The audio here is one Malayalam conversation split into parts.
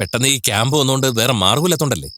പെട്ടെന്ന് ഈ ക്യാമ്പ് വന്നുകൊണ്ട് വേറെ മാർഗമില്ലാത്തോണ്ടല്ലേ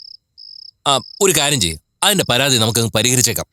ആ ഒരു കാര്യം ചെയ്യും. അതിന്റെ പരാതി നമുക്ക് പരിഹരിച്ചേക്കാം.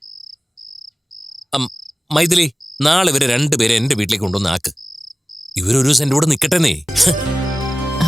മൈഥിലി നാളെ ഇവരെ രണ്ടുപേരെ എന്റെ വീട്ടിലേക്ക് കൊണ്ടുവന്ന് ആക്ക്. ഇവരൊരു ദിവസം എന്റെ കൂടെ നിൽക്കട്ടെന്നേ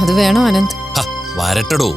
അത് വേണോ അനന്ത്? വരട്ടടോ.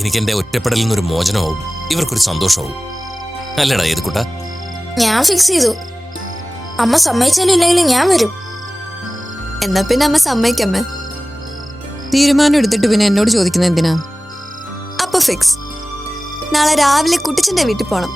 എനിക്ക് എന്റെ ഒറ്റപ്പെടലിൽ നിന്നൊരു മോചനമാവും. ഇവർക്കൊരു സന്തോഷമാവും. അല്ലടാ ഏത് കുട്ട? ഞാൻ ഫിക്സ് ചെയ്തു. അമ്മ സമ്മതിച്ചാലും ഇല്ലെങ്കിലും ഞാൻ വരും. എന്നാ പിന്നെ അമ്മ സമ്മതിക്കമ്മേ. തീരുമാനം എടുത്തിട്ട് പിന്നെ എന്നോട് ചോദിക്കുന്നത് എന്തിനാ? അപ്പൊ ഫിക്സ് നാളെ രാവിലെ കുട്ടിച്ചന്റെ വീട്ടിൽ പോണം.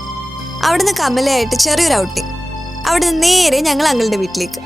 അവിടുന്ന് കമലയായിട്ട് ചെറിയൊരു ഔട്ടിങ് അവിടുന്ന് നേരെ ഞങ്ങൾ അങ്ങളുടെ വീട്ടിലേക്ക്.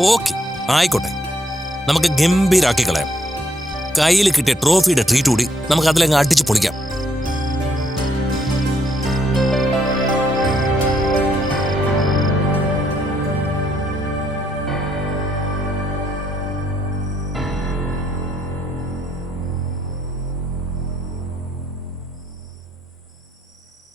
ഓക്കെ ആയിക്കോട്ടെ. നമുക്ക് ഗംഭീരാക്കി കളയാം. കയ്യിൽ കിട്ടിയ ട്രോഫിയുടെ ട്രീറ്റ് കൂടി നമുക്ക് അതിലങ്ങ് അടിച്ച് പൊളിക്കാം.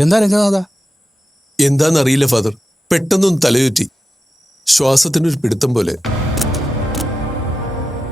എന്താ രംഗനാഥ എന്താന്നറിയില്ല ഫാദർ. പെട്ടെന്നൊന്ന് തലയുറ്റി. ശ്വാസത്തിനൊരു പിടുത്തം പോലെ.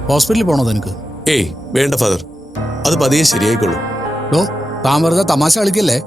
ഹോസ്പിറ്റലിൽ പോണോ തനിക്ക് ഏയ് വേണ്ട ഫാദർ. അത് പതിയെ ശരിയായിക്കൊള്ളും ഡോ താൻ വെറുതെ തമാശ കളിക്കല്ലേ?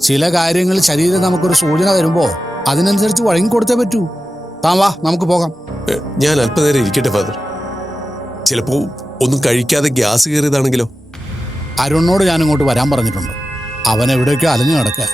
ചില കാര്യങ്ങൾ ശരീരം നമുക്കൊരു സൂചന തരുമ്പോ അതിനനുസരിച്ച് വഴങ്ങിക്കൊടുത്തേ പറ്റൂ. താൻ വാ നമുക്ക് പോകാം. ഞാൻ അല്പനേരം ഇരിക്കട്ടെ ഫാദർ. ചിലപ്പോ ഒന്നും കഴിക്കാതെ ഗ്യാസ് കയറിയതാണെങ്കിലോ? അരുണിനോട് ഞാൻ ഇങ്ങോട്ട് വരാൻ പറഞ്ഞിട്ടുണ്ട്. അവൻ എവിടെയൊക്കെ അലഞ്ഞു നടക്കുക.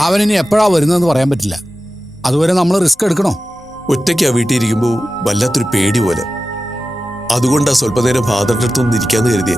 അവനിനി എപ്പോഴാ വരുന്നതെന്ന് പറയാൻ പറ്റില്ല. അതുവരെ നമ്മൾ റിസ്ക് എടുക്കണോ? ഒറ്റയ്ക്കാ വീട്ടിൽ ഇരിക്കുമ്പോൾ വല്ലാത്തൊരു പേടി പോലെ. അതുകൊണ്ടാ സ്വല്പനേരം ഫാദറിന്റെ അടുത്തൊന്നും ഇരിക്കാന്ന് കരുതിയേ.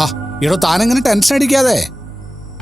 ഹാ ഇടോ താനെങ്ങനെ ടെൻഷൻ അടിക്കാതെ?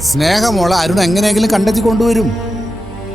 സ്നേഹമോളെ അരുൺ എങ്ങനെയെങ്കിലും കണ്ടെത്തി കൊണ്ടുവരും.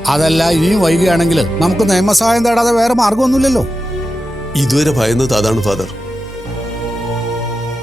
അതല്ല ഇനിയും വൈകുകയാണെങ്കിൽ നമുക്ക് നിയമസഹായം തേടാതെ വേറെ മാർഗമൊന്നുമില്ലല്ലോ ഇതുവരെ ഭയന്നത് അതാണ് ഫാദർ.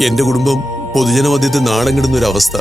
എന്റെ കുടുംബം പൊതുജനമധ്യത്തിൽ നാണം കിടുന്ന ഒരു അവസ്ഥ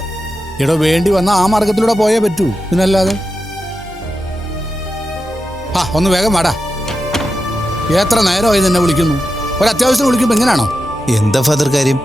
ഇടോ വേണ്ടി വന്ന ആ മാർഗത്തിലൂടെ പോയേ പറ്റൂ. പിന്നല്ലാതെ ആ ഒന്ന് വേഗം വാടാ. എത്ര നേരമായി നിന്നെ വിളിക്കുന്നു? ഒരു അത്യാവശ്യം വിളിക്കുമ്പോ എങ്ങനെയാണോ എന്താ ഫാദർ കാര്യം?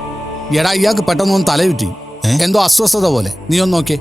എടാ ഇയാൾക്ക് പെട്ടെന്ന് ഒന്ന് തലയുറ്റി. എന്തോ അസ്വസ്ഥത പോലെ. നീ ഒന്ന് നോക്കേ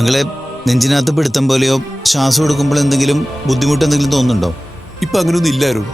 അങ്ങളെ നെഞ്ചിനകത്ത് പിടുത്തം പോലെയോ ശ്വാസം എടുക്കുമ്പോൾ എന്തെങ്കിലും ബുദ്ധിമുട്ട് എന്തെങ്കിലും തോന്നുന്നുണ്ടോ? ഇപ്പൊ അങ്ങനെയൊന്നും ഇല്ലായിരുന്നു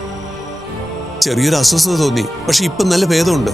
ചെറിയൊരു അസ്വസ്ഥത തോന്നി. പക്ഷെ ഇപ്പം നല്ല ഭേദമുണ്ട്.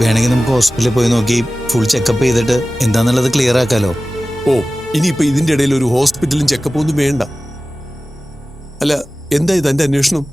വേണമെങ്കിൽ നമുക്ക് ഹോസ്പിറ്റലിൽ പോയി നോക്കി ഫുൾ ചെക്കപ്പ് ചെയ്തിട്ട് എന്താന്നുള്ളത് ക്ലിയർ ആക്കാലോ? ഓ ഇനിയിപ്പോ ഇതിന്റെ ഇടയിൽ ഒരു ഹോസ്പിറ്റലും ചെക്കപ്പ് ഒന്നും വേണ്ട. അല്ല എന്താ ഇത് എന്റെ അന്വേഷണം?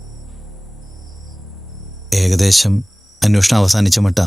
ഏകദേശം അന്വേഷണം അവസാനിച്ച മട്ട.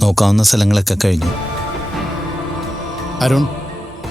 നോക്കാവുന്ന സ്ഥലങ്ങളൊക്കെ കഴിഞ്ഞു. അരുൺ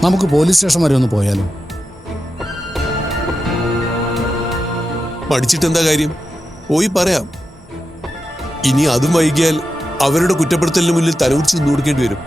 നമുക്ക് പോലീസ് സ്റ്റേഷൻ വരെ ഒന്ന് പോയാലോ? പഠിച്ചിട്ട് എന്താ കാര്യം? പോയി പറയാം. ഇനി അതും വൈകിയാൽ അവരുടെ കുറ്റപ്പെടുത്തലിന് മുന്നിൽ തലകുറിച്ച് നിന്ന് കൊടുക്കേണ്ടി വരും.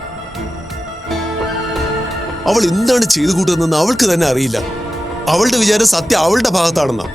അവൾ എന്താണ് ചെയ്തു കൂട്ടുന്നതെന്ന് അവൾക്ക് തന്നെ അറിയില്ല. അവളുടെ വിചാരം സത്യം അവളുടെ ഭാഗത്താണെന്നാ.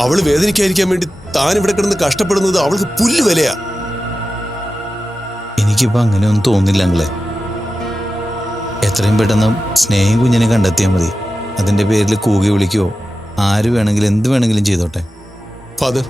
അവൾ വേദനിക്കാതിരിക്കാൻ വേണ്ടി താൻ ഇവിടെ കിടന്ന് കഷ്ടപ്പെടുന്നത് അവൾക്ക് പുല്ല് വിലയാ. എനിക്കിപ്പോ അങ്ങനെയൊന്നും തോന്നില്ല അങ്ങളെ എത്രയും പെട്ടെന്ന് സ്നേഹം കുഞ്ഞിനെ കണ്ടെത്തിയാൽ മതി. അതിന്റെ പേരിൽ കൂകി വിളിക്കുകയോ ആര് വേണമെങ്കിലും എന്ത് വേണമെങ്കിലും ചെയ്തോട്ടെ. ഫാദർ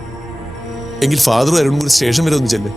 എങ്കിൽ ഫാദർ അരുൺ കൂടി സ്റ്റേഷൻ വരെ ഒന്ന് ചെല്ല്.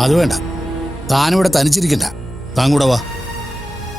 അത് വേണ്ട. താനിവിടെ തനിച്ചിരിക്കണ്ട. താൻ കൂടെ വാ.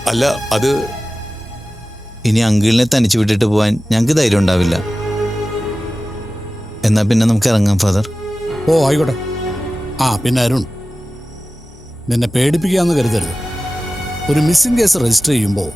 അല്ല അത് ഇനി അങ്കിളിനെ തനിച്ച് വിട്ടിട്ട് പോകാൻ ഞങ്ങൾക്ക് ധൈര്യം ഉണ്ടാവില്ല. എന്നാ പിന്നെ നമുക്ക് ഇറങ്ങാം ഫാദർ ഓ ആയിക്കോട്ടെ. ആ പിന്നെ അരുൺ നിന്നെ പേടിപ്പിക്കാന്ന് കരുതരുത്. ഒരു മിസ്സിംഗ് കേസ് രജിസ്റ്റർ ചെയ്യുമ്പോൾ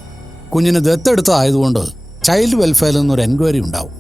കുഞ്ഞിന് ദത്തെടുത്തതായതുകൊണ്ട് ചൈൽഡ് വെൽഫെയറിൽ നിന്നൊരു എൻക്വയറി ഉണ്ടാവും.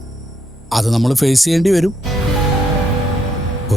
അത് നമ്മൾ ഫേസ് ചെയ്യേണ്ടി വരും.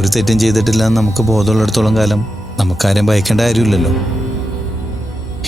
ഒരു തെറ്റും ചെയ്തിട്ടില്ല എന്ന് നമുക്ക് ബോധമുള്ളിടത്തോളം കാലം നമുക്കാരും ഭയക്കേണ്ട കാര്യമില്ലല്ലോ.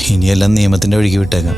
ഇനിയെല്ലാം നിയമത്തിന്റെ വഴിക്ക് വിട്ടേക്കാം.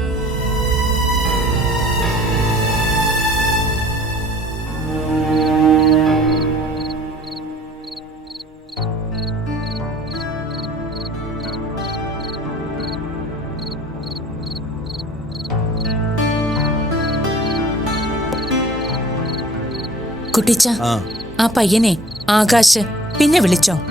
കുട്ടിച്ച ആ. ആ പയ്യനെ ആകാശ്. പിന്നെ വിളിച്ചോ?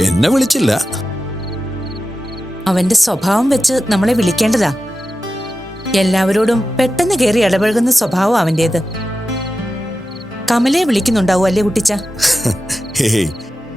എന്നെ വിളിച്ചില്ല. അവന്റെ സ്വഭാവം വെച്ച് നമ്മളെ വിളിക്കേണ്ടതാ. എല്ലാവരോടും പെട്ടെന്ന് കയറി ഇടപഴകുന്ന സ്വഭാവം അവന്റേത്. കമലയെ വിളിക്കുന്നുണ്ടാവും അല്ലേ കുട്ടിച്ച? ഹേയ്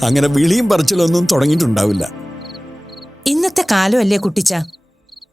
അങ്ങനെ വിളിയും പറച്ചിലൊന്നും തുടങ്ങിയിട്ടുണ്ടാവില്ല. ഇന്നത്തെ കാലം അല്ലേ കുട്ടിച്ച?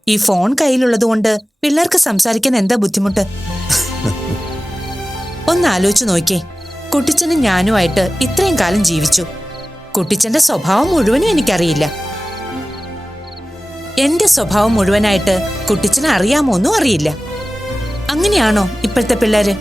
ഈ ഫോൺ കയ്യിലുള്ളത് കൊണ്ട് പിള്ളേർക്ക് സംസാരിക്കാൻ എന്താ ബുദ്ധിമുട്ട്? ഒന്ന് ആലോചിച്ചു നോക്കിയേ. കുട്ടിച്ചനും ഞാനുമായിട്ട് ഇത്രയും കാലം ജീവിച്ചു. കുട്ടിച്ചന്റെ സ്വഭാവം മുഴുവനും എനിക്കറിയില്ല. എന്റെ സ്വഭാവം മുഴുവനായിട്ട് കുട്ടിച്ചനെ അറിയാമോ ഒന്നും അറിയില്ല. അങ്ങനെയാണോ ഇപ്പോഴത്തെ പിള്ളേര്?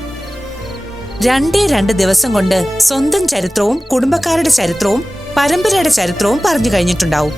രണ്ടേ രണ്ട് ദിവസം കൊണ്ട് സ്വന്തം ചരിത്രവും കുടുംബക്കാരുടെ ചരിത്രവും പരമ്പരയുടെ ചരിത്രവും പറഞ്ഞു കഴിഞ്ഞിട്ടുണ്ടാവും.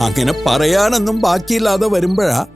അങ്ങനെ പറയാനൊന്നും ബാക്കിയില്ലാതെ വരുമ്പോഴാ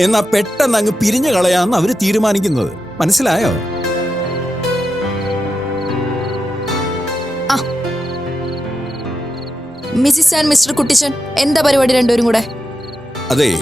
എന്നാ പെട്ടെന്ന് അങ്ങ് പിരിഞ്ഞു കളയാന്ന് അവർ തീരുമാനിക്കുന്നത്. മനസ്സിലായോ? മിസ്സിസ് ആൻഡ് മിസ്റ്റർ കുട്ടിച്ചൻ എന്താ പരിപാടി രണ്ടുപേരും കൂടെ? അതെ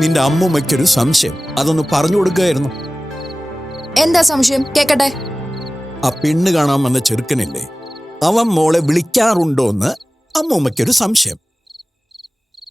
നിന്റെ അമ്മൂമ്മയ്ക്കൊരു സംശയം. അതൊന്ന് പറഞ്ഞു കൊടുക്കുകയായിരുന്നു എന്താ സംശയം? കേക്കട്ടെ. ആ പെണ്ണ് കാണാൻ വന്ന ചെറുക്കനില്ലേ? അവൻ മോളെ വിളിക്കാറുണ്ടോ എന്ന് അമ്മൂമ്മയ്ക്കൊരു സംശയം.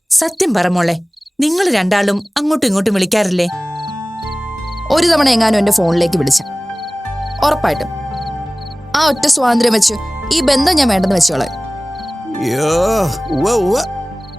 സത്യം പറ മോളെ. നിങ്ങൾ രണ്ടാളും അങ്ങോട്ടും ഇങ്ങോട്ടും വിളിക്കാറില്ലേ? ഒരു തവണ എങ്ങാനും എന്റെ ഫോണിലേക്ക് വിളിച്ച. ഉറപ്പായിട്ടും. ആ ഒറ്റ സ്വാതന്ത്ര്യം വെച്ച് ഈ ബന്ധം ഞാൻ വേണ്ടെന്ന് വെച്ചോളെ.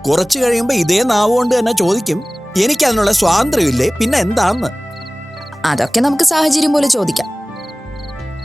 കുറച്ചു കഴിയുമ്പോ ഇതേ നാവ് കൊണ്ട് തന്നെ ചോദിക്കും. എനിക്ക് അതിനുള്ള സ്വാതന്ത്ര്യമില്ലേ? പിന്നെ എന്താന്ന്? അതൊക്കെ നമുക്ക് സാഹചര്യം പോലെ ചോദിക്കാം.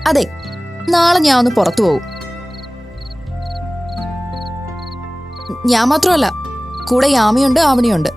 അതെ നാളെ ഞാൻ ഒന്ന് പുറത്തു പോകും ഞാൻ മാത്രമല്ല കൂടെ യാമിയുണ്ട് ആവണിയുണ്ട്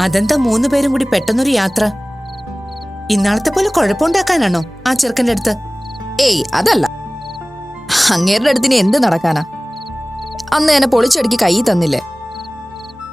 അതെന്താ മൂന്ന് പേരും കൂടി പെട്ടെന്നൊരു യാത്ര? ഇന്നാളത്തെ പോലെ കുഴപ്പമുണ്ടാക്കാനാണോ ആ ചെറുക്കന്റെ അടുത്ത്? ഏയ് അതല്ല. അങ്ങേരുടെ അടുത്തിന് എന്ത് നടക്കാനാ? അന്ന് എന്നെ പൊളിച്ചടുക്കി കൈ തന്നില്ലേ?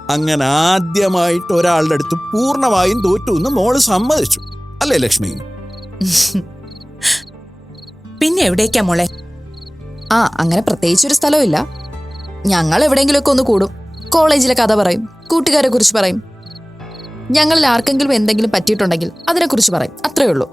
അങ്ങനെ ആദ്യമായിട്ട് ഒരാളുടെ അടുത്ത് പൂർണമായും തോറ്റു എന്ന് മോൾ സമ്മതിച്ചു. അല്ലേ ലക്ഷ്മി? പിന്നെ എവിടേക്കാ മോളെ? ആ അങ്ങനെ പ്രത്യേകിച്ചൊരു സ്ഥലമില്ല ഞങ്ങൾ എവിടെയെങ്കിലുമൊക്കെ ഒന്ന് കൂടും. കോളേജിലെ കഥ പറയും കൂട്ടുകാരെ കുറിച്ച് പറയും. ഞങ്ങളിൽ ആർക്കെങ്കിലും എന്തെങ്കിലും പറ്റിയിട്ടുണ്ടെങ്കിൽ അതിനെക്കുറിച്ച് പറയും. അത്രേ ഉള്ളൂ.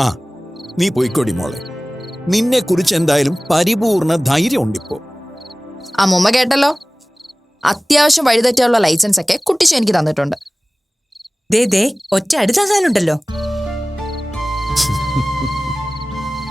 ആ നീ പോയിക്കോടി മോളെ. നിന്നെ കുറിച്ച് എന്തായാലും പരിപൂർണ ധൈര്യം ഉണ്ടിപ്പോ അമ്മൂമ്മ കേട്ടല്ലോ? അത്യാവശ്യം വഴിതെറ്റാനുള്ള ലൈസൻസ് ഒക്കെ കുട്ടിച്ചു എനിക്ക് തന്നിട്ടുണ്ട്. ദേ ദേ ഒറ്റ അടി തന്നാലുണ്ടല്ലോ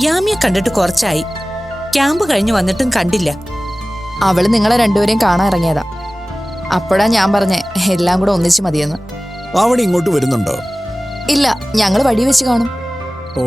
യാമിയെ കണ്ടിട്ട് കുറച്ചായി. ക്യാമ്പ് കഴിഞ്ഞു വന്നിട്ടും കണ്ടില്ല. അവൾ നിങ്ങളെ രണ്ടുപേരെയും കാണാൻ ഇറങ്ങിയതാ. അപ്പോഴാ ഞാൻ പറഞ്ഞേ എല്ലാം കൂടെ ഒന്നിച്ച് മതിയെന്ന്. ഇങ്ങോട്ട് വരുന്നുണ്ടോ? ഇല്ല ഞങ്ങൾ വഴി വെച്ച് കാണും. ഓ.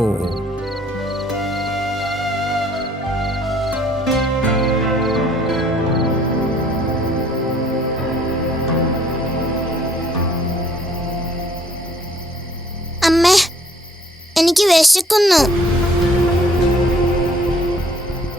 വിശക്കുന്നു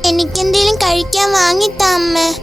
എനിക്കെന്തേലും കഴിക്കാൻ വാങ്ങിത്താ അമ്മേ.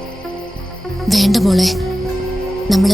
വേണ്ട മോളെ. നമ്മൾ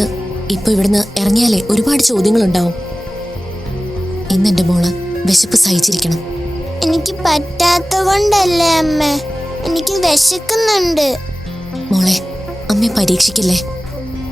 ഇപ്പൊ ഇവിടുന്ന് ഇറങ്ങിയാലേ ഒരുപാട് ചോദ്യങ്ങളുണ്ടാവും. ഇന്ന് എന്റെ മോൾ വിശപ്പ് സഹിച്ചിരിക്കണം. എനിക്ക് പറ്റാത്ത കൊണ്ടല്ലേ അമ്മ. എനിക്ക് വിശക്കുന്നുണ്ട്. മോളെ അമ്മ പരീക്ഷിക്കല്ലേ?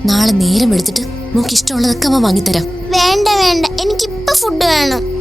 നാളെ നേരം എടുത്തിട്ട് നോക്കിഷ്ടമുള്ളതൊക്കെ അമ്മ വാങ്ങിത്തരാം. വേണ്ട വേണ്ട. എനിക്കിപ്പൊ ഫുഡ് വേണം.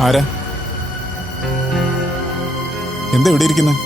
ആരാ? എന്താ ഇവിടെ ഇരിക്കുന്നത്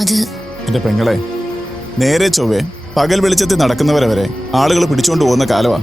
അത് എന്റെ പെങ്ങളെ നേരെ ചൊവ്വേ പകൽ വെളിച്ചത്തിൽ നടക്കുന്നവരെ വരെ ആളുകൾ പിടിച്ചുകൊണ്ട് പോകുന്ന കാലമാ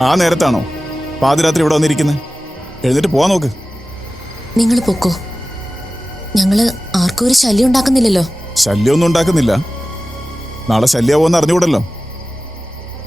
ആ നേരത്താണോ പാതിരാത്രി ഇവിടെ വന്നിരിക്കുന്നത് എഴുന്നേറ്റ് പോവാൻ നോക്ക്. നിങ്ങൾ പൊക്കോ. ഞങ്ങൾ ആർക്കും ഒരു ശല്യം ഉണ്ടാക്കുന്നില്ലല്ലോ. ശല്യമൊന്നും ഉണ്ടാക്കുന്നില്ല. നാളെ ശല്യാവോന്ന് അറിഞ്ഞുകൂടല്ലോ.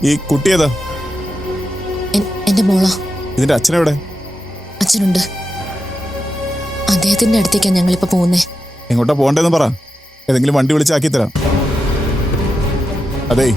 ഈ കുട്ടിയേതാ എന്റെ മോളാ. ഇതിന്റെ അച്ഛനെവിടെ? അച്ഛനുണ്ട്. അദ്ദേഹത്തിന്റെ അടുത്തേക്കാ ഞങ്ങളിപ്പോ പോകുന്നേ. എങ്ങോട്ടാ പോകണ്ടെന്ന് പറ. ഏതെങ്കിലും വണ്ടി വിളിച്ചാക്കി തരാം. അതെ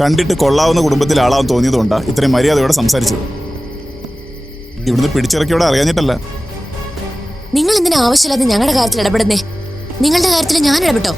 കണ്ടിട്ട് കൊള്ളാവുന്ന കുടുംബത്തിൽ ആളാവാൻ തോന്നിയതുകൊണ്ടാ ഇത്രയും മര്യാദയോടെ സംസാരിച്ചത്. ഇവിടുന്ന് പിടിച്ചിറക്കിയോടെ അറിയാഞ്ഞിട്ടല്ല. നിങ്ങൾ എന്തിനാ ആവശ്യമില്ലാതെ ഞങ്ങളുടെ കാര്യത്തിൽ ഇടപെടുന്നേ? നിങ്ങളുടെ കാര്യത്തിൽ ഞാൻ ഇടപെട്ടോ?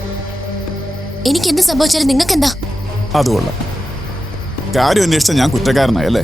എനിക്ക് എന്ത് സംഭവിച്ചാലും നിങ്ങൾക്ക് എന്താ അതുകൊള്ളാം കാര്യം അന്വേഷിച്ച ഞാൻ കുറ്റക്കാരനായല്ലേ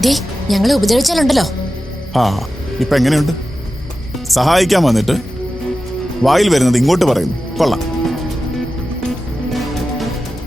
ദേ ഞങ്ങളെ ഉപദ്രവിച്ചാലുണ്ടല്ലോ. ആ ഇപ്പൊ എങ്ങനെയുണ്ട്? സഹായിക്കാൻ വന്നിട്ട് വായിൽ വരുന്നത് ഇങ്ങോട്ട് പറയുന്നു. കൊള്ളാം.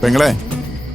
പെങ്ങളെ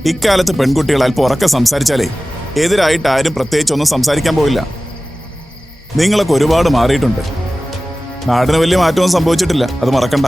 ഇക്കാലത്ത് പെൺകുട്ടികൾ അല്പം ഉറക്കെ സംസാരിച്ചാലേ എതിരായിട്ട് ആരും പ്രത്യേകിച്ച് ഒന്നും സംസാരിക്കാൻ പോയില്ല നിങ്ങളൊക്കെ ഒരുപാട് മാറിയിട്ടുണ്ട്. നാടിന് വലിയ മാറ്റമൊന്നും സംഭവിച്ചിട്ടില്ല. അത് മറക്കണ്ട.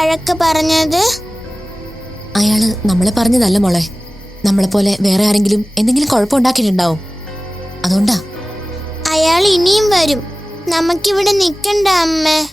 വഴക്ക് പറഞ്ഞത്? അയാൾ നമ്മളെ പറഞ്ഞതല്ല മോളെ. നമ്മളെ പോലെ വേറെ ആരെങ്കിലും എന്തെങ്കിലും കുഴപ്പമുണ്ടാക്കിയിട്ടുണ്ടാവും. അതുകൊണ്ടാ. അയാൾ ഇനിയും വരും. നമുക്കിവിടെ നിക്കണ്ട അമ്മേ.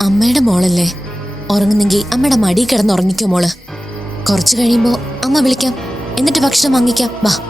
അമ്മയുടെ മോളല്ലേ? ഉറങ്ങുന്നെങ്കിൽ അമ്മയുടെ മടി കിടന്ന് ഉറങ്ങിക്കോ മോൾ. കുറച്ചു കഴിയുമ്പോ അമ്മ വിളിക്കാം. എന്നിട്ട് ഭക്ഷണം വാങ്ങിക്കാം. വാ.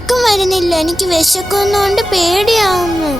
ഉറക്കം വരുന്നില്ല. എനിക്ക് വിശക്കുന്നോണ്ട് പേടിയാവുന്നു.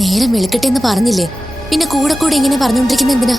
നേരം വെളുക്കട്ടെ എന്ന് പറഞ്ഞില്ലേ? പിന്നെ കൂടെ കൂടെ ഇങ്ങനെ പറഞ്ഞുകൊണ്ടിരിക്കുന്ന എന്തിനാ?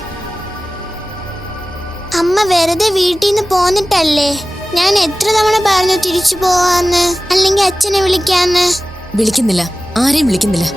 അമ്മ വെറുതെ വീട്ടിൽ നിന്ന് പോന്നിട്ടല്ലേ? ഞാൻ എത്ര തവണ പറഞ്ഞു തിരിച്ചു പോവാന്ന്? അല്ലെങ്കിൽ അച്ഛനെ വിളിക്കാന്ന്? വിളിക്കുന്നില്ല. ആരെയും വിളിക്കുന്നില്ല.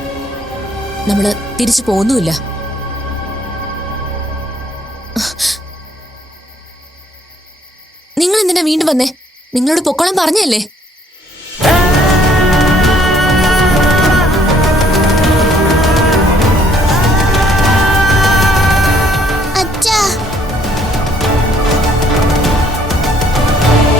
നമ്മൾ തിരിച്ചു പോകുന്നുമില്ല നിങ്ങൾ എന്തിനാ വീണ്ടും വന്നേ? നിങ്ങളോട് പൊക്കോളം പറഞ്ഞല്ലേ?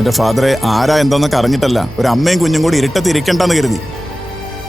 എന്റെ ഫാദറെ ആരാ എന്തെന്നൊക്കെ അറിഞ്ഞിട്ടല്ല. ഒരു അമ്മയും കുഞ്ഞും കൂടി ഇരുട്ടത്ത് ഇരിക്കണ്ടെന്ന് കരുതി.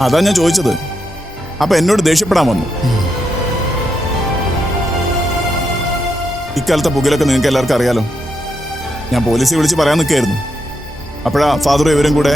അതാ ഞാൻ ചോദിച്ചത്. അപ്പൊ എന്നോട് ദേഷ്യപ്പെടാൻ വന്നു. ഇക്കാലത്തെ പുകിലൊക്കെ നിങ്ങൾക്ക് എല്ലാവർക്കും അറിയാലോ. ഞാൻ പോലീസിൽ വിളിച്ച് പറയാൻ നിൽക്കുകയായിരുന്നു. അപ്പോഴാ ഫാദറും ഇവരും കൂടെ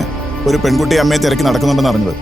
ഒരു പെൺകുട്ടി അമ്മയെ തിരക്കി നടക്കുന്നുണ്ടെന്ന് അറിഞ്ഞത്.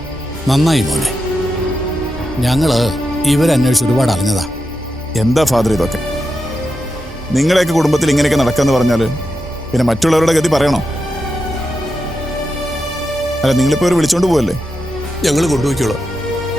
നന്നായി മോനെ. ഞങ്ങൾ ഇവരന്വേഷിച്ച് ഒരുപാട് അറിഞ്ഞതാ. എന്താ ഫാദർ ഇതൊക്കെ? നിങ്ങളെയൊക്കെ കുടുംബത്തിൽ ഇങ്ങനെയൊക്കെ നടക്കാന്ന് പറഞ്ഞാൽ പിന്നെ മറ്റുള്ളവരുടെ ഗതി പറയണോ? അല്ല നിങ്ങളിപ്പോ ഒരു വിളിച്ചോണ്ട് പോവല്ലേ? ഞങ്ങൾ കൊണ്ടുപോയിക്കോളാം.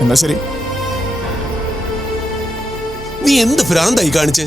എന്നാ ശരി. നീ എന്ത് ഭ്രാന്തായി കാണിച്ച്?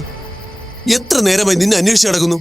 എത്ര നേരമായി നിന്നെ അന്വേഷിച്ച് നടക്കുന്നു?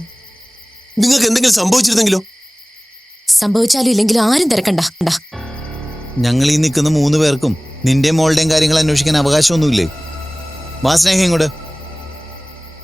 നിങ്ങൾക്ക് എന്തെങ്കിലും സംഭവിച്ചിരുന്നെങ്കിലോ? സംഭവിച്ചാലും ഇല്ലെങ്കിലും ആരും തിരക്കണ്ട. ണ്ടാ. ഞങ്ങൾ ഈ നിൽക്കുന്ന മൂന്ന് പേർക്കും നിന്റെ മോളുടെയും കാര്യങ്ങൾ അന്വേഷിക്കാൻ അവകാശമൊന്നുമില്ലേ? വാ സ്നേഹം ഇങ്ങോട്ട്.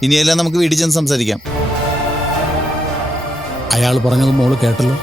ഇനിയെല്ലാം നമുക്ക് വീട്ടിൽ ചെന്ന് സംസാരിക്കാം. അയാൾ പറഞ്ഞത് മോൾ കേട്ടല്ലോ?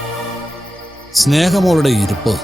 സ്നേഹമോളുടെ ഇരിപ്പ്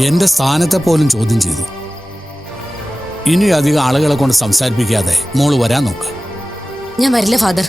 എന്റെ സ്ഥാനത്തെ പോലും ചോദ്യം ചെയ്തു. ഇനി അധികം ആളുകളെ കൊണ്ട് സംസാരിപ്പിക്കാതെ മോൾ വരാൻ നോക്ക്. ഞാൻ വരില്ല ഫാദർ.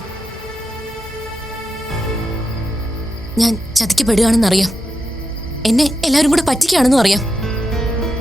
ഞാൻ ചതിക്കപ്പെടുകയാണെന്നറിയാം. എന്നെ എല്ലാവരും കൂടെ പറ്റിക്കുകയാണെന്നും അറിയാം.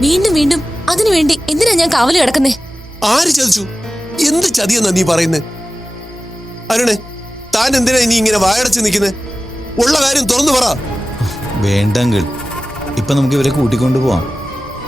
വീണ്ടും വീണ്ടും അതിനുവേണ്ടി എന്തിനാ ഞാൻ കാവൽ കിടക്കുന്നേ? ആര് ചതിച്ചു? എന്ത് ചതിയെന്നാ നീ പറയുന്നേ? അരുണേ താൻ എന്തിനാ ഇനി ഇങ്ങനെ വായടച്ച് നിൽക്കുന്നത് ഉള്ള കാര്യം തുറന്നു പറ. വേണ്ടെങ്കിൽ ഇപ്പൊ നമുക്ക് ഇവരെ കൂട്ടിക്കൊണ്ടു പോവാം.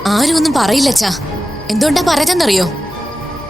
ആരും ഒന്നും പറയില്ല അച്ഛാ. എന്തുകൊണ്ടാ പറയാതെന്നറിയോ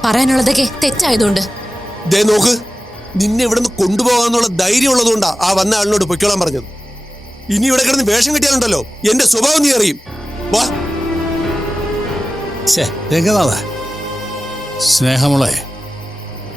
പറയാനുള്ളതൊക്കെ തെറ്റായതുകൊണ്ട്. ദേ നോക്ക് നിന്നെ ഇവിടെ നിന്ന് കൊണ്ടുപോകാന്നുള്ള ധൈര്യം ഉള്ളതുകൊണ്ടാ ആ വന്ന ആളിനോട് പൊയ്ക്കോളാൻ പറഞ്ഞത്. ഇനി ഇവിടെ കിടന്ന് വേഷം കിട്ടിയാലുണ്ടല്ലോ എന്റെ സ്വഭാവം നീ അറിയും. വാ. രംഗനാഥ സ്നേഹമോളെ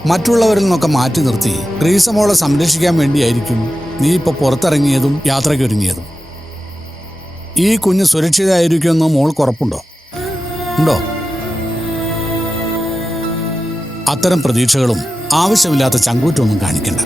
മറ്റുള്ളവരിൽ നിന്നൊക്കെ മാറ്റി നിർത്തി ട്രീസമോളെ സംരക്ഷിക്കാൻ വേണ്ടിയായിരിക്കും നീ ഇപ്പൊ പുറത്തിറങ്ങിയതും യാത്രയ്ക്ക് ഒരുങ്ങിയതും. ഈ കുഞ്ഞ് സുരക്ഷിതമായിരിക്കുമെന്ന് മോൾക്ക് ഉറപ്പുണ്ടോ? ഉണ്ടോ? അത്തരം പ്രതീക്ഷകളും ആവശ്യമില്ലാത്ത ചങ്കൂറ്റൊന്നും കാണിക്കണ്ട.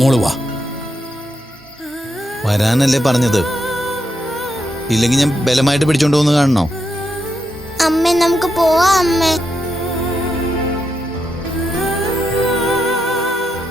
മോൾ വാ. വരാനല്ലേ പറഞ്ഞത്? ഇല്ലെങ്കിൽ ഞാൻ ബലമായിട്ട് പിടിച്ചോണ്ട് പോകുന്ന കാണണോ? അമ്മേ നമുക്ക് പോവാ അമ്മേ.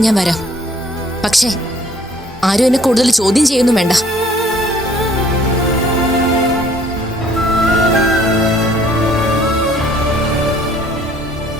ഞാൻ വരാം. പക്ഷേ ആരും എന്നെ കൂടുതൽ ചോദ്യം ചെയ്യുന്നു വേണ്ട.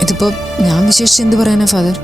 ഇതിപ്പോ ഞാൻ വിശേഷിച്ച് എന്ത് പറയാനാ ഫാദർ?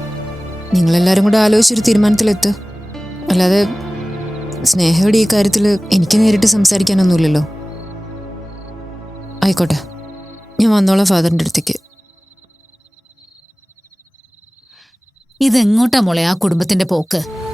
നിങ്ങളെല്ലാരും കൂടെ ആലോചിച്ചൊരു തീരുമാനത്തിലെത്ത്. അല്ലാതെ സ്നേഹയുടെ ഈ കാര്യത്തിൽ എനിക്ക് നേരിട്ട് സംസാരിക്കാനൊന്നുമില്ലല്ലോ. ആയിക്കോട്ടെ. ഞാൻ വന്നോളാം ഫാദറിന്റെ അടുത്തേക്ക്. ഇതെങ്ങോട്ടാ മോളെ ആ കുടുംബത്തിന്റെ പോക്ക്?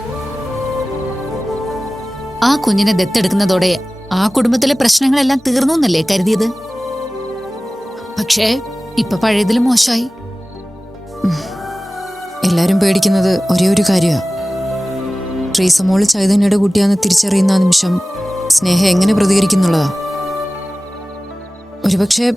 ആ കുഞ്ഞിനെ ദത്തെടുക്കുന്നതോടെ ആ കുടുംബത്തിലെ പ്രശ്നങ്ങളെല്ലാം തീർന്നു എന്നല്ലേ കരുതിയത്? പക്ഷേ ഇപ്പൊ പഴയതിലും മോശമായി. എല്ലാരും പേടിക്കുന്നത് ഒരേ ഒരു കാര്യമാണ് ട്രീസമോൾ ചൈതന്യയുടെ കുട്ടിയാന്ന് തിരിച്ചറിയുന്ന നിമിഷം സ്നേഹ എങ്ങനെ പ്രതികരിക്കുന്നുള്ളതാ? ഒരുപക്ഷെ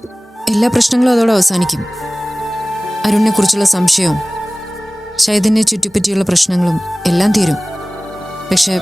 എല്ലാ പ്രശ്നങ്ങളും അതോടെ അവസാനിക്കും. അരുണിനെ കുറിച്ചുള്ള സംശയവും ചൈതന്യെ ചുറ്റിപ്പറ്റിയുള്ള പ്രശ്നങ്ങളും എല്ലാം തീരും. പക്ഷെ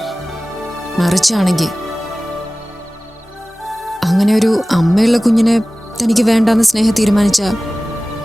മറിച്ചാണെങ്കിൽ. അങ്ങനെ ഒരു അമ്മയുള്ള കുഞ്ഞിനെ തനിക്ക് വേണ്ടാന്ന് സ്നേഹ തീരുമാനിച്ച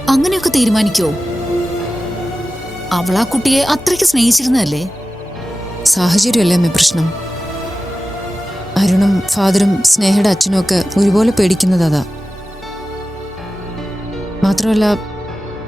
അങ്ങനെയൊക്കെ തീരുമാനിക്കോ? അവൾ ആ കുട്ടിയെ അത്രയ്ക്ക് സ്നേഹിച്ചിരുന്നതല്ലേ? സാഹചര്യമല്ലേ അമ്മ പ്രശ്നം. അരുണും ഫാദറും സ്നേഹയുടെ അച്ഛനും ഒക്കെ ഒരുപോലെ പേടിക്കുന്നത്. അതാ മാത്രമല്ല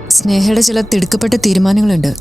സ്നേഹയുടെ ചില തിടുക്കപ്പെട്ട തീരുമാനങ്ങളുണ്ട്.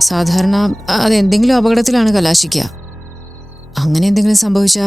സാധാരണ അതെന്തെങ്കിലും അപകടത്തിലാണ് കലാശിക്കുക. അങ്ങനെ എന്തെങ്കിലും സംഭവിച്ച?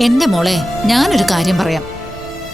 എന്റെ മോളെ ഞാനൊരു കാര്യം പറയാം.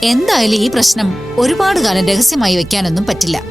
എന്തായാലും ഈ പ്രശ്നം ഒരുപാട് കാലം രഹസ്യമായി വെക്കാനൊന്നും പറ്റില്ല.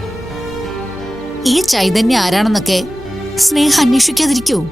ഈ ചൈതന്യ ആരാണെന്നൊക്കെ സ്നേഹ അന്വേഷിക്കാതിരിക്കൂ.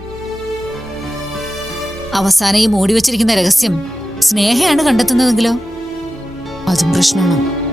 അവസാനം ഈ മൂടി വച്ചിരിക്കുന്ന രഹസ്യം സ്നേഹയാണ് കണ്ടെത്തുന്നതെങ്കിലോ? അതും പ്രശ്നമാണ്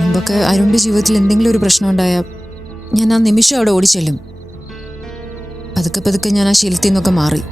മുമ്പൊക്കെ അരുണിന്റെ ജീവിതത്തിൽ എന്തെങ്കിലും ഒരു പ്രശ്നം ഉണ്ടായാൽ ഞാൻ ആ നിമിഷം അവിടെ ഓടിച്ചെല്ലും. പതുക്കെ പതുക്കെ ഞാൻ ആ ശീലത്തിൽ നിന്നൊക്കെ മാറി.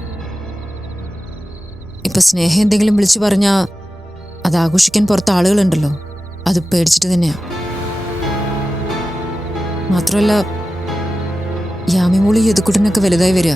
ഇപ്പൊ സ്നേഹം എന്തെങ്കിലും വിളിച്ചു പറഞ്ഞാൽ അത് ആഘോഷിക്കാൻ പുറത്ത് ആളുകളുണ്ടല്ലോ. അത് പേടിച്ചിട്ട് തന്നെയാ. മാത്രമല്ല യാമിമൂളി യതുക്കുട്ടനൊക്കെ വലുതായി വരിക.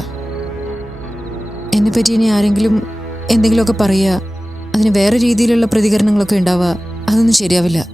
എന്നെ പറ്റി ഇനി ആരെങ്കിലും എന്തെങ്കിലുമൊക്കെ പറയുക അതിന് വേറെ രീതിയിലുള്ള പ്രതികരണങ്ങളൊക്കെ ഉണ്ടാവുക അതൊന്നും ശരിയാവില്ല.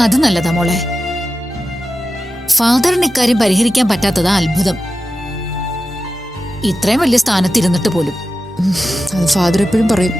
അത് നല്ലതാ മോളെ. ഫാദറിന് ഇക്കാര്യം പരിഹരിക്കാൻ പറ്റാത്തതാ അത്ഭുതം. ഇത്രയും വലിയ സ്ഥാനത്തിരുന്നിട്ട് പോലും. അത് ഫാദർ എപ്പോഴും പറയും.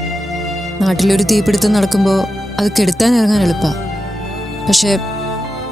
നാട്ടിലൊരു തീപിടുത്തം നടക്കുമ്പോൾ അത് കെടുത്താൻ ഇറങ്ങാൻ എളുപ്പാ. പക്ഷേ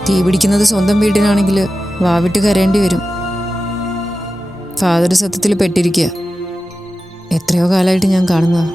തീ പിടിക്കുന്നത് സ്വന്തം വീട്ടിലാണെങ്കിൽ വാവിട്ട് കരയേണ്ടി വരും. ഫാദർ സത്യത്തിൽ പെട്ടിരിക്കുക എത്രയോ കാലമായിട്ട് ഞാൻ കാണുന്നതാ.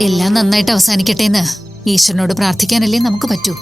എല്ലാം നന്നായിട്ട് അവസാനിക്കട്ടെ എന്ന് ഈശ്വരനോട് പ്രാർത്ഥിക്കാനല്ലേ നമുക്ക് പറ്റൂ?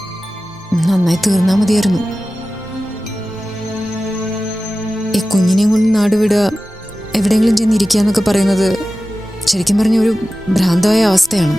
നന്നായി തീർന്നാ മതിയായിരുന്നു. ഈ കുഞ്ഞിനെയും കൊണ്ട് നാട് വിടുക എവിടെയെങ്കിലും ചെന്ന് ഇരിക്കുക എന്നൊക്കെ പറയുന്നത് ശരിക്കും പറഞ്ഞ ഒരു ഭ്രാന്തമായ അവസ്ഥയാണ്.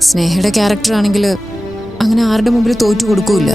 സ്നേഹയുടെ ക്യാരക്ടർ ആണെങ്കിൽ അങ്ങനെ ആരുടെ മുമ്പിൽ തോറ്റു കൊടുക്കൂല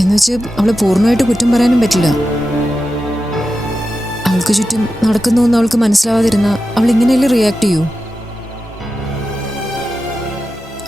എന്നുവെച്ച് അവളെ പൂർണമായിട്ട് കുറ്റം പറയാനും പറ്റില്ല. അവൾക്ക് ചുറ്റും നടക്കുന്നു എന്ന് അവൾക്ക് മനസ്സിലാവാതിരുന്ന അവൾ ഇങ്ങനെയല്ലേ റിയാക്ട് ചെയ്യൂ?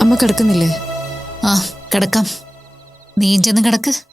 അമ്മ കിടക്കുന്നില്ലേ? ആ കിടക്കാം. നീ ചെന്ന് കിടക്ക്.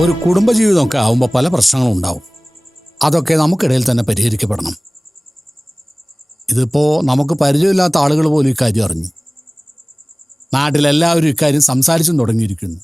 ഒരു കുടുംബജീവിതമൊക്കെ ആവുമ്പോൾ പല പ്രശ്നങ്ങളും ഉണ്ടാവും അതൊക്കെ നമുക്കിടയിൽ തന്നെ പരിഹരിക്കപ്പെടണം. ഇതിപ്പോൾ നമുക്ക് പരിചയമില്ലാത്ത ആളുകൾ പോലും ഇക്കാര്യം അറിഞ്ഞു. നാട്ടിലെല്ലാവരും ഇക്കാര്യം സംസാരിച്ചും തുടങ്ങിയിരിക്കുന്നു.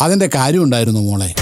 അതിന്റെ കാര്യമുണ്ടായിരുന്നു മോളെ.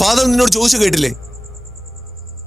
ഫാദർ നിന്നോട് ചോദിച്ചു കേട്ടില്ലേ?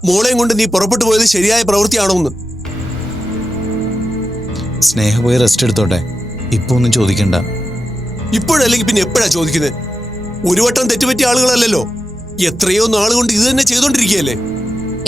മോളെയും കൊണ്ട് നീ പുറപ്പെട്ടു പോയത് ശരിയായ പ്രവൃത്തിയാണോ എന്ന് സ്നേഹ പോയി റെസ്റ്റ് എടുത്തോട്ടെ. ഇപ്പൊ ഒന്നും ചോദിക്കണ്ട. ഇപ്പോഴല്ലെങ്കിൽ പിന്നെ എപ്പോഴാ ചോദിക്കുന്നത് ഒരു വട്ടം തെറ്റുപറ്റിയ ആളുകളല്ലല്ലോ. എത്രയോ നാളുകൊണ്ട് ഇത് തന്നെ ചെയ്തോണ്ടിരിക്കുകയല്ലേ?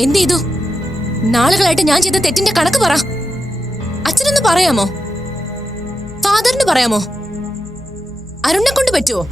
എന്ത് ചെയ്തു? നാളുകളായിട്ട് ഞാൻ ചെയ്ത തെറ്റിന്റെ കണക്ക് പറ. അച്ഛനൊന്ന് പറയാമോ? ഫാദറിന് പറയാമോ? അരുണിനെ കൊണ്ട് പറ്റുമോ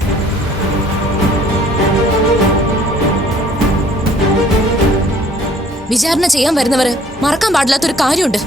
വിചാരണ ചെയ്യാൻ വരുന്നവര് മറക്കാൻ പാടില്ലാത്തൊരു കാര്യമുണ്ട്.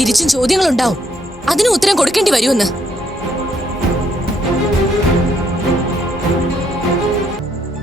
തിരിച്ചും ചോദ്യങ്ങളുണ്ടാവും. അതിന് ഉത്തരം കൊടുക്കേണ്ടി വരുമെന്ന്.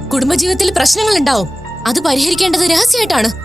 കുടുംബജീവിതത്തിൽ പ്രശ്നങ്ങൾ ഉണ്ടാവും അത് പരിഹരിക്കേണ്ടത് രഹസ്യമായിട്ടാണ്.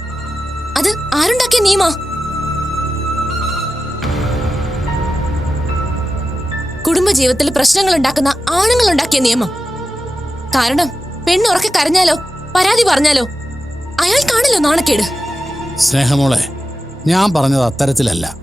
അത് ആരുണ്ടാക്കിയ നിയമ കുടുംബജീവിതത്തിൽ പ്രശ്നങ്ങൾ ഉണ്ടാക്കുന്ന ആണുങ്ങൾ ഉണ്ടാക്കിയ നിയമം. കാരണം പെണ്ണുറക്കെ കരഞ്ഞാലോ പരാതി പറഞ്ഞാലോ അയാൾ കാണില്ലോ നാണക്കേട്. സ്നേഹമോളെ ഞാൻ പറഞ്ഞത് അത്തരത്തിലല്ല.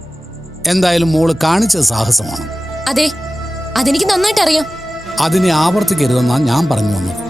എന്തായാലും മോൾ കാണിച്ചത് സാഹസമാണ്. അതെ അതെനിക്ക് നന്നായിട്ട് അറിയാം. അതിനെ ആവർത്തിക്കരുതെന്നാ ഞാൻ പറഞ്ഞു വന്നത്.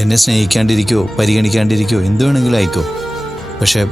എന്നെ സ്നേഹിക്കാണ്ടിരിക്കോ പരിഗണിക്കാണ്ടിരിക്കോ എന്ത് വേണമെങ്കിലും ആയിക്കോ. പക്ഷെ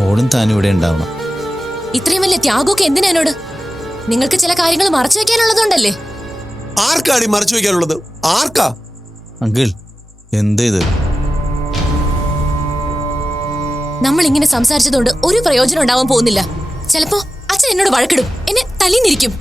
മോളും താനും ഇവിടെ ഉണ്ടാവണം. ഇത്രയും വലിയ ത്യാഗമൊക്കെ എന്തിനാ എന്നോട്? നിങ്ങൾക്ക് ചില കാര്യങ്ങൾ മറച്ചു വെക്കാനുള്ളതുകൊണ്ടല്ലേ? ആർക്കാണ് ഈ മറച്ചു വെക്കാനുള്ളത്? ആർക്കാ? അങ്കിൾ എന്തേത് ഇത്? നമ്മൾ ഇങ്ങനെ സംസാരിച്ചതുകൊണ്ട് ഒരു പ്രയോജനം ഉണ്ടാവാൻ പോകുന്നില്ല. ചിലപ്പോ അച്ഛൻ എന്നോട് വഴക്കിടും. എന്നെ തല്ലിന്നിരിക്കും.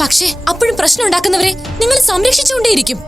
പക്ഷേ അപ്പോഴും പ്രശ്നം ഉണ്ടാക്കുന്നവരെ നിങ്ങൾ സംരക്ഷിച്ചുകൊണ്ടേയിരിക്കും.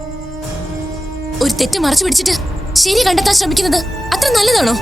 ഒരു തെറ്റ് മറച്ചു പിടിച്ചിട്ട് ശരി കണ്ടെത്താൻ ശ്രമിക്കുന്നത് അത്ര നല്ലതാണോ?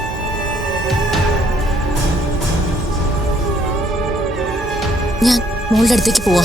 ഞാൻ മോളുടെ അടുത്തേക്ക് പോവാ.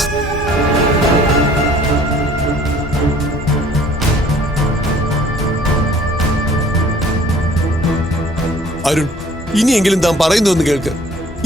അരുൺ ഇനിയെങ്കിലും താൻ പറയുന്നുവെന്ന് കേൾക്ക്.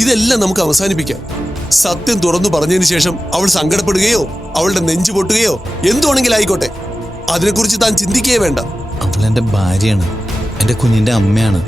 ഇതെല്ലാം നമുക്ക് അവസാനിപ്പിക്കാം. സത്യം തുറന്നു പറഞ്ഞതിന് ശേഷം അവൾ സങ്കടപ്പെടുകയോ അവളുടെ നെഞ്ചു പൊട്ടുകയോ എന്തുവാണെങ്കിലും ആയിക്കോട്ടെ. അതിനെക്കുറിച്ച് താൻ ചിന്തിക്കുകയേ വേണ്ട. അവൾ എന്റെ ഭാര്യയാണ് എന്റെ കുഞ്ഞിന്റെ അമ്മയാണ്.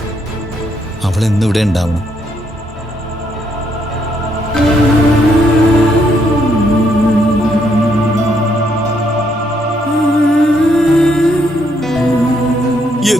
അവൾ ഇന്നിവിടെ ഉണ്ടാവണം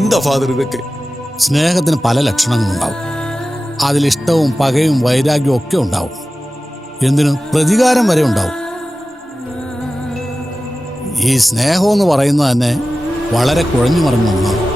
എന്താ ഫാദർ ഇതൊക്കെ? സ്നേഹത്തിന് പല ലക്ഷണങ്ങളുണ്ടാവും അതിലിഷ്ടവും പകയും വൈരാഗ്യവും ഒക്കെ ഉണ്ടാവും. എന്തിനും? പ്രതികാരം വരെ ഉണ്ടാവും. ഈ സ്നേഹം എന്ന് പറയുന്നത് തന്നെ വളരെ കുഴഞ്ഞു മറിഞ്ഞ ഒന്നാണ്.